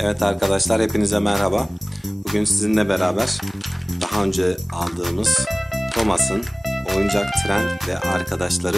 Evet arkadaşlar hepinize merhaba. Bugün sizinle beraber daha önce aldığımız Thomas'ın oyuncak tren ve arkadaşları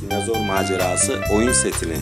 dinozor macerası oyun setini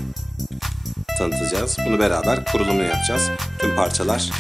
tanıtacağız. Bunu beraber kurulumunu yapacağız. Tüm parçalar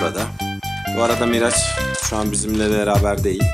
burada. Bu arada Miraç şu an bizimle beraber değil.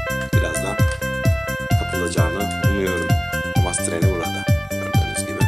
Katılacağını umuyorum. Thomas treni burada. Gördüğünüz gibi.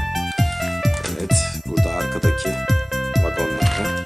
Evet burada arkadaki vagonlarda.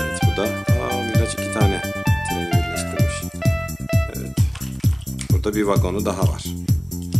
Evet bu da aa, iki tane treni birleştirmiş. Evet. Burada bir vagonu daha var.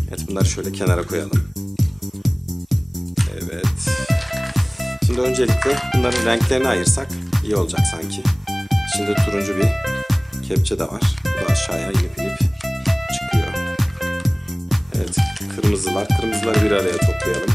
Evet bunları şöyle kenara koyalım. Evet. Şimdi öncelikle bunların renklerini ayırsak iyi olacak sanki. İçinde turuncu bir kepçe de var. Bu da aşağıya inip inip. Evet kırmızılar. Kırmızıları bir araya toplayalım.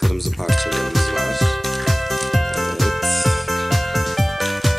Kırmızı parçalarımız var. Evet.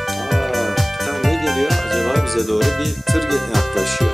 Aa, bir tane ne geliyor acaba bize doğru? Bir tır yaklaşıyor.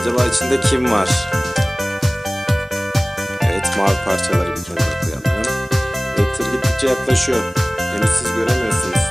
Acaba içinde kim var? Evet mavi parçaları bir kenara koyalım. Evet tır gittikçe yaklaşıyor. Henüz siz göremiyorsunuz.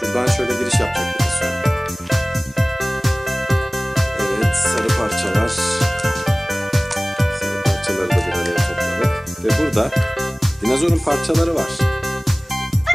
Şuradan şöyle giriş yapacak sonra. Evet sarı parçalar. Ve burada dinozorun parçaları var.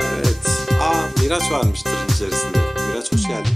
Evet. Aa Miraç varmış tırın içerisinde. Miraç hoş geldin.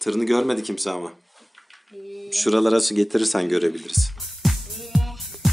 Tırını görmedi kimse ama. Şuralara su getirirsen görebiliriz.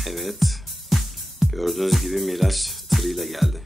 Evet. Gördüğünüz gibi Miraç tırıyla geldi.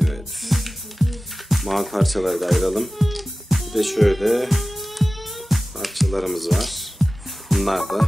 Evet. Mavi parçaları da ayıralım. Bir de şöyle parçalarımız var. Bunlar da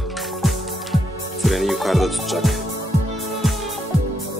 treni yukarıda tutacak.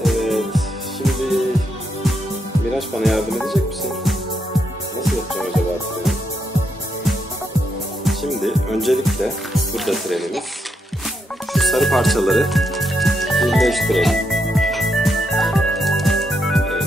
Evet. Şimdi Miraç bana yardım edecek misin? Nasıl yapacağım acaba treni? Şimdi öncelikle burada trenimiz. Şu sarı parçaları birleştirelim. Evet.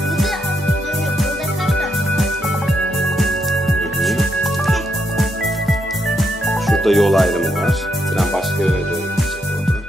Burada yol ayrımı var. Tren başka yöne doğru gidecek orada.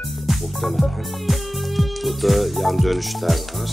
Muhtemelen. Burada yan dönüşler var.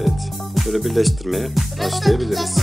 Evet. Böyle birleştirmeye başlayabiliriz.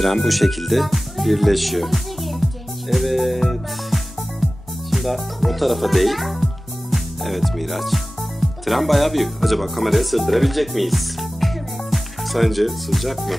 Tren bu şekilde birleşiyor. Evet. Şimdi o tarafa değil. Evet Miraç. Tren bayağı büyük. Acaba kameraya sığdırabilecek miyiz? Sence sığacak mı?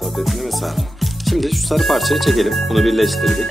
Tabletine mesela. Şimdi şu sarı parçayı çekelim. Bunu birleştirdik.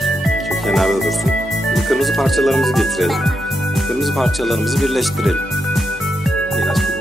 Şu kenarda dursun. Şimdi kırmızı parçalarımızı getirelim. Kırmızı parçalarımızı birleştirelim. Miraç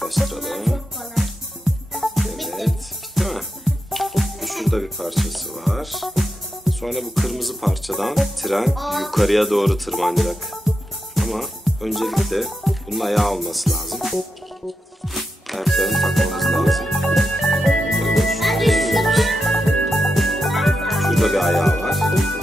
Kolay. Evet. Bitti mi? Şurada bir parçası var. Sonra bu kırmızı parçadan tren yukarıya doğru tırmanacak. Ama öncelikle bunun ayağı olması lazım. Ayaklarını takmamız lazım. Şurada bir ayağı var.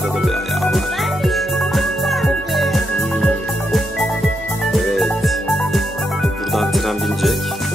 Burada da bir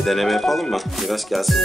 deneme yapalım mı? Biraz gelsin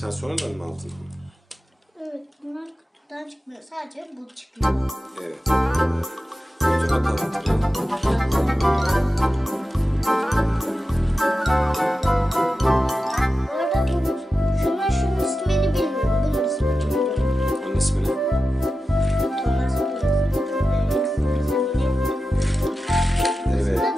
Sen sonradan mı aldın? Evet bunlar kutudan çıkmıyor. Sadece bu çıkıyor. Evet. Dur bakalım.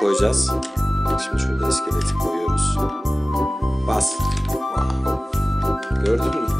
Koyacağız. Şimdi şurada iskeleti koyuyoruz. Bas. Wow. Gördün mü?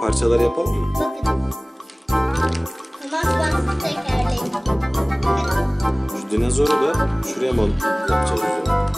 Parçaları yapalım mı? Bakın. Tekerleği. Şu dinozoru da şuraya mı yapacağız o zaman?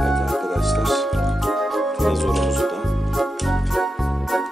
Evet arkadaşlar. Dinozorumuzu da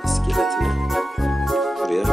iskeletini buraya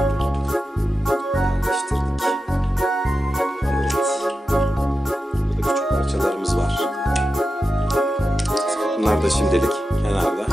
yerleştirdik. Evet. Burada küçük parçalarımız var. Bunlar da şimdilik kenarda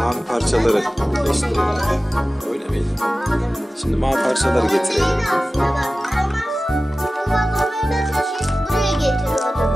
mavi parçaları birleştirelim. Öyle miydi? Şimdi mavi parçaları getirelim.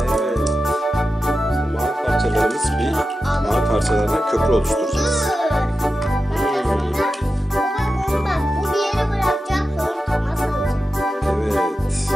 Evet. Mavi parçalarımız bir mavi parçalardan köprü oluşturacağız. Evet.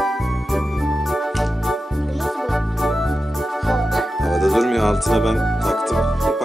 Havada durmuyor altına ben taktım.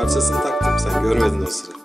Parçasını taktım. Sen görmedin o sıra.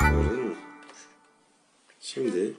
Gördün mü? Şimdi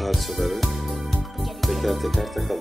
parçaları teker teker takalım.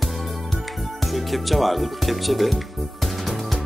Şu kepçe vardı. Bu kepçe de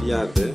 bir yerde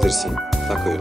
Takabilirsin. Tak öyle.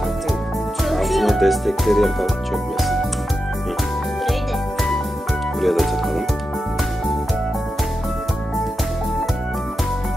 Taktın. Altına destekleri yapalım. Çökmesin. Burayı da. Buraya da takalım.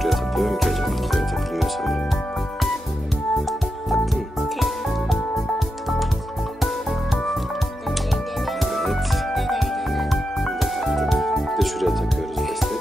Buraya takılıyor mu ki acaba? Buraya takılmıyor sanırım. Taktın mı? Evet. Bunu da taktık. Bir de şuraya takıyoruz destek.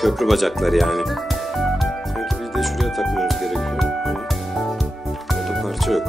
Köprü bacakları yani. Sanki bir de şuraya takmamız gerekiyor. Burada parça yok.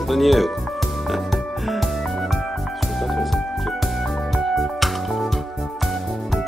Burada niye yok?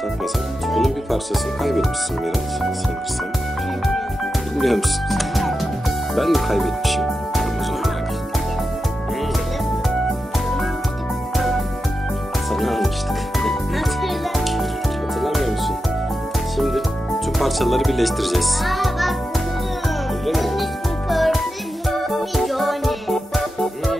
Takmasak. Bunun bir parçasını kaybetmişsin biraz sanırsam. Bilmiyor musun? Ben mi kaybetmişim? Parçaları birleştireceğiz. Aa bak?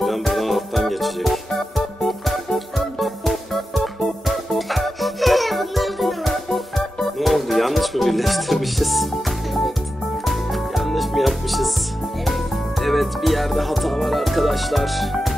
Bunun da Ne oldu? Yanlış mı birleştirmişiz? Yanlış mı yapmışız? Evet. Evet bir yerde hata var arkadaşlar.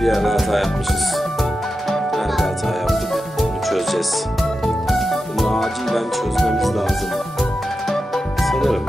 Bir yerde hata yapmışız. Nerede hata yaptık? Bunu çözeceğiz. Bunu acilen çözmemiz lazım. Sanırım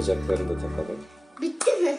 Işıklarını da takalım. Bitti mi?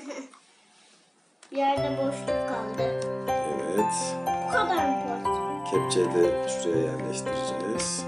Yerde boşluk kaldı. Evet. Bu kadar mı plastik? Kepçeyi de şuraya yerleştireceğiz.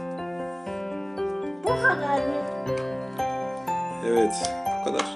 Bu kadar mı? Evet. Bu kadar.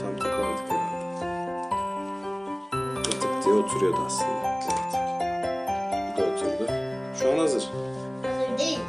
Tam takamadık herhalde. Tık diye oturuyordu aslında. Evet. Bu da oturdu. Şu an hazır. Hazır değil.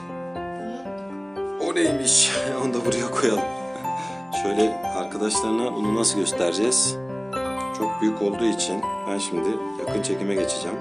O neymiş? Onu da buraya koyalım. Şöyle arkadaşlarına bunu nasıl göstereceğiz? Çok büyük olduğu için ben şimdi yakın çekime geçeceğim.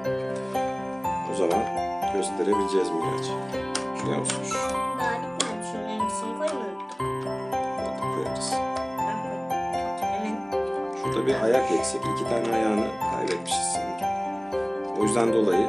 O zaman gösterebileceğiz Miraç. Biliyor musun? Şu Daha bitmedi. Şunun hangisini koymadık. anda koyarız. Şurada bir ayak eksik. İki tane ayağını kaybetmişiz sanırım. O yüzden dolayı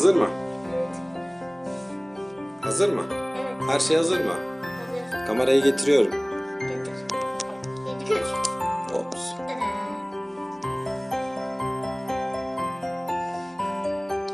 Hazır mı? Hazır mı? Evet. Her şey hazır mı? Hazır. Kamerayı getiriyorum. Getir. Üç. Ops.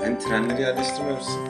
Hani trenleri yerleştirmemişsin.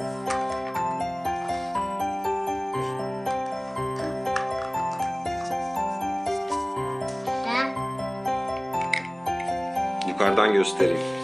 Yukarıdan göstereyim.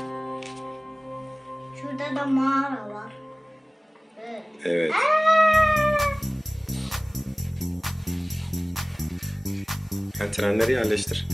Trenleri yerleştir.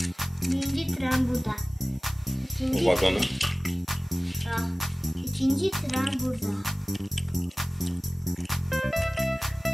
Birinci tren burada. Bu İkinci, vagonu. ah, ikinci tren burada.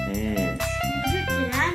Hmm. Üçüncü tren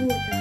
burada.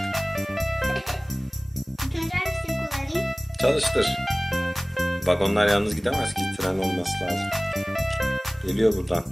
İlk önce hangisini kullanayım? Çalıştır. Vagonlar yalnız gidemez ki. Tren olması lazım. Geliyor buradan.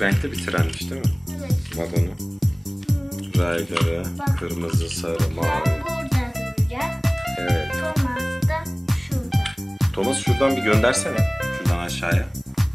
Renkli bir trenmiş değil mi? Evet. Hmm. Rayları, Bak. kırmızı, sarı, mavi. burada duracak. Evet. Thomas da şurada. Thomas şuradan bir göndersene. Şuradan aşağıya.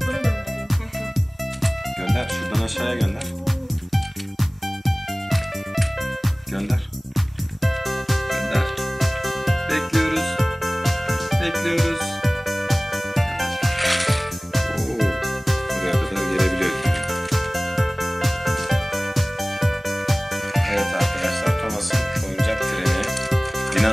Bunu göndereyim. Gönder. Şuradan aşağıya. Gönder.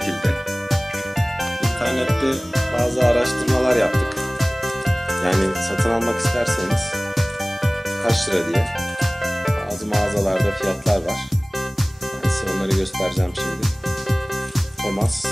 Şekilde. İnternette bazı araştırmalar yaptık. Yani satın almak isterseniz kaç lira diye bazı mağazalarda fiyatlar var. Ben size onları göstereceğim şimdi. Thomas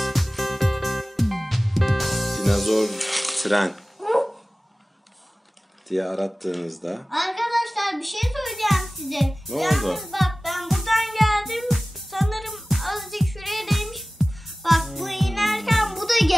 Dinozor Tren diye arattığınızda Arkadaşlar bir şey söyleyeceğim size. Ne Yalnız oldu?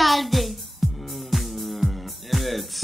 İnerken bu da geldi. Hmm, evet.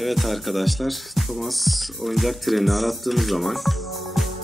Evet arkadaşlar, Thomas oyuncak treni arattığınız zaman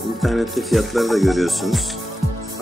internette fiyatları da görüyorsunuz.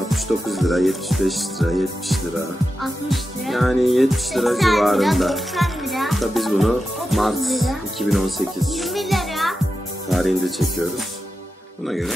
69 lira, 75 lira, 70 lira. 60 lira. Yani 70 lira 80 civarında. lira, 90 lira. Tabii biz bunu Mart lira. 2018 20 lira. tarihinde çekiyoruz. Buna göre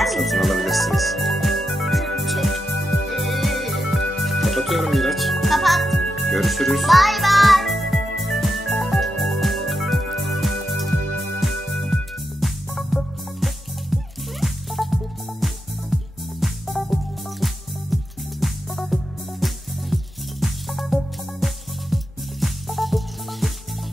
artık satın alabilirsiniz. Kapatıyorum Miraç. kapat. Görüşürüz. Bay bay.